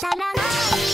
さらない